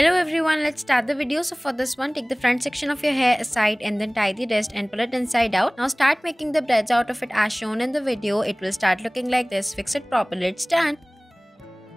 Hello everyone, let's start the video. So for this one, take the front section of your hair aside and then tie the rest and pull it inside out. Now start making the braids out of it as shown in the video. It will start looking like this. Fix it properly. It's done.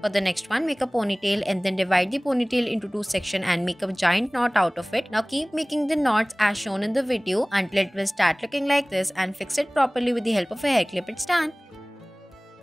For the next one, make a ponytail and then divide the ponytail into two sections and make a giant knot out of it. Now keep making the knots as shown in the video until it will start looking like this and fix it properly with the help of a hair clip. It's done.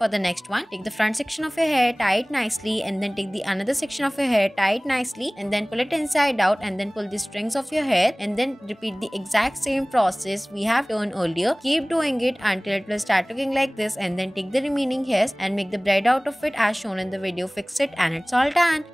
For the next one, take the front section of your hair, tie it nicely and then take the another section of your hair, tie it nicely and then pull it inside out and then pull the strings of your hair and then repeat the exact same process we have done earlier. Keep doing it until it will start looking like this and then take the remaining hairs and make the braid out of it as shown in the video. Fix it and it's all done.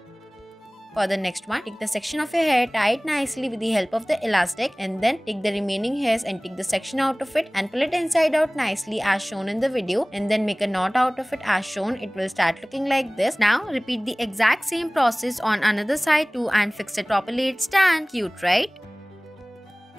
For the next one, take the section of your hair, tie it nicely with the help of the elastic and then take the remaining hairs and take the section out of it and pull it inside out nicely as shown in the video and then make a knot out of it as shown. It will start looking like this. Now repeat the exact same process on another side too and fix it properly. It's done. Cute, right?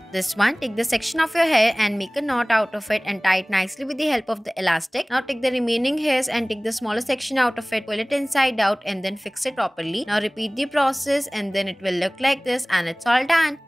This one, take the section of your hair and make a knot out of it and tie it nicely with the help of the elastic. Now take the remaining hairs and take the smaller section out of it, pull it inside out and then fix it properly. Now repeat the process and then it will look like this and it's all done.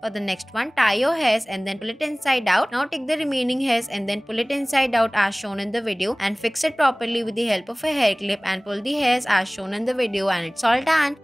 For the next one, tie your hairs and then pull it inside out. Now take the remaining hairs and then pull it inside out as shown in the video and fix it properly with the help of a hair clip and pull the hairs as shown in the video and it's all done.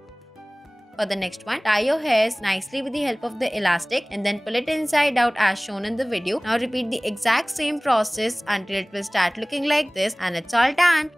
For the next one, tie your hairs nicely with the help of the elastic and then pull it inside out as shown in the video. Now repeat the exact same process until it will start looking like this and it's all done.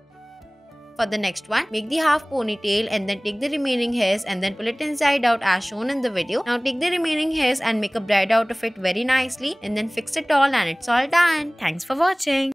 For the next one, make the half ponytail and then take the remaining hairs and then pull it inside out as shown in the video. Now take the remaining hairs and make a braid out of it very nicely and then fix it all and it's all done. Thanks for watching.